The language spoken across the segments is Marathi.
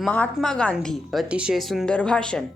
महात्मा गांधी अतिशय सुंदर भाषण.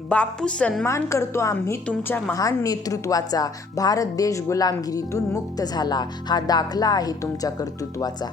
बापू सन्मान करतो आम्ही तुमच्या महान नेतृत्वाचा. भारत देश गुलामगिरीतून मुक्त झाला. हा दाखला आहे तुमच्या कर्तृत्वाचा.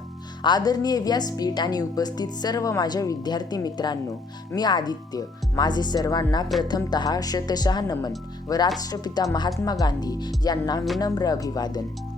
आदरणीय व्यासपीठ आणि उपस्थित सर्व माझ्या विद्यार्थी मित्रांनो मी आदित्य. माझे सर्वांना प्रथमतः शतशः नमन व राष्ट्रपिता महात्मा गांधी यांना विनम्र अभिवादन.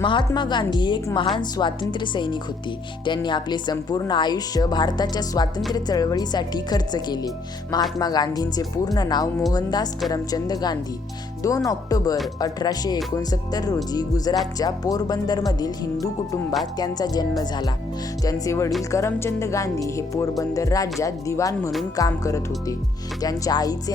महात्मा गांधी एक महान स्वातंत्र्य सैनिक होते. त्यांनी आपले संपूर्ण आयुष्य भारताच्या स्वातंत्र्य चळवळीसाठी खर्च केले. महात्मा गांधींचे पूर्ण नाव मोहनदास करमचंद गांधी. दोन ऑक्टोबर अठराशे एकोणसत्तर रोजी गुजरातच्या पोरबंदरमधील हिंदू कुटुंबात त्यांचा जन्म झाला. त्यांचे वडील करमचंद गांधी हे पोरबंदर राज्यात दिवाण म्हणून काम करत होते. त्यांच्या आईचे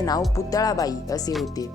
नाव पुतळाबाई असे होते.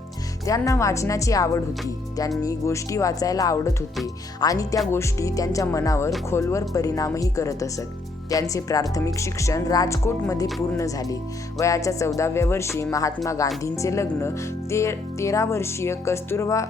त्यांना वाचनाची आवड होती. त्यांनी गोष्टी वाचायला आवडत होते आणि त्या गोष्टी त्यांच्या मनावर खोलवर परिणामही करत असत. त्यांचे प्राथमिक शिक्षण राजकोटमध्ये पूर्ण झाले. वयाच्या चौदाव्या वर्षी महात्मा गांधींचे लग्न ते तेरा वर्षीय कस्तुरबा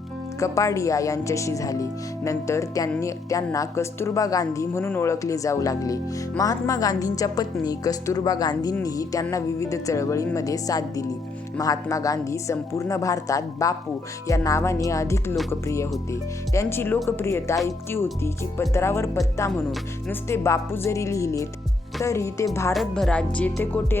कपाडिया यांच्याशी झाले. नंतर त्यांनी त्यांना कस्तुरबा गांधी म्हणून ओळखले जाऊ लागले. महात्मा गांधींच्या पत्नी कस्तुरबा गांधींनीही त्यांना विविध चळवळींमध्ये साथ दिली. महात्मा गांधी संपूर्ण भारतात बापू या नावाने अधिक लोकप्रिय होते. त्यांची लोकप्रियता इतकी होती की पत्रावर पत्ता म्हणून नुसते बापू जरी लिहिले तरी ते भारतभरात जेथे कोठे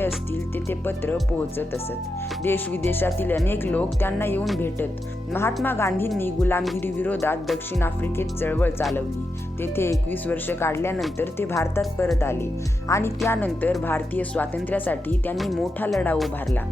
असतील तेथे पत्र पोहोचत असत. देश विदेशातील अनेक लोक त्यांना येऊन भेटत. महात्मा गांधींनी गुलामगिरी विरोधात दक्षिण आफ्रिकेत चळवळ चालवली. तेथे एकवीस वर्ष काढल्यानंतर ते भारतात परत आले आणि त्यानंतर भारतीय स्वातंत्र्यासाठी त्यांनी मोठा लढा उभारला.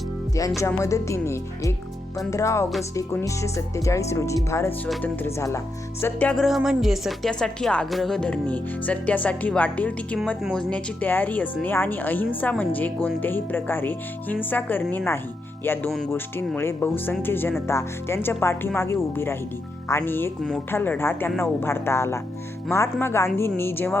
त्यांच्या मदतीने एक पंधरा ऑगस्ट एकोणीसशे सत्तेचाळीस रोजी भारत स्वतंत्र झाला. सत्याग्रह म्हणजे सत्यासाठी आग्रह धरणे सत्यासाठी वाटेल ती किंमत मोजण्याची तयारी असणे आणि अहिंसा म्हणजे कोणत्याही प्रकारे हिंसा करणे नाही. या दोन गोष्टींमुळे बहुसंख्य जनता त्यांच्या पाठीमागे उभी राहिली आणि एक मोठा लढा त्यांना उभारता आला. महात्मा गांधींनी जेव्हा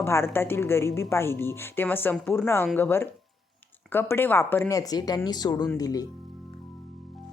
भारतातील गरिबी पाहिली तेव्हा संपूर्ण अंगभर कपडे वापरण्याचे त्यांनी सोडून दिले.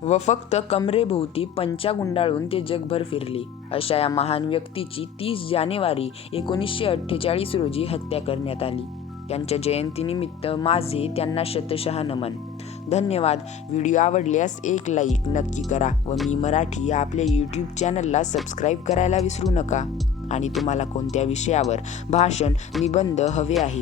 व फक्त कमरेभोवती पंचा गुंडाळून ते जगभर फिरले. अशा या महान व्यक्तीची तीस जानेवारी एकोणीसशे अठ्ठेचाळीस रोजी हत्या करण्यात आली. त्यांच्या जयंतीनिमित्त माझे त्यांना शतशः नमन. धन्यवाद. व्हिडिओ आवडल्यास एक लाईक नक्की करा व मी मराठी या आपल्या यूट्यूब चॅनलला सबस्क्राईब करायला विसरू नका. आणि तुम्हाला कोणत्या विषयावर भाषण निबंध हवे आहे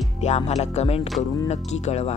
ते आम्हाला कमेंट करून नक्की कळवा.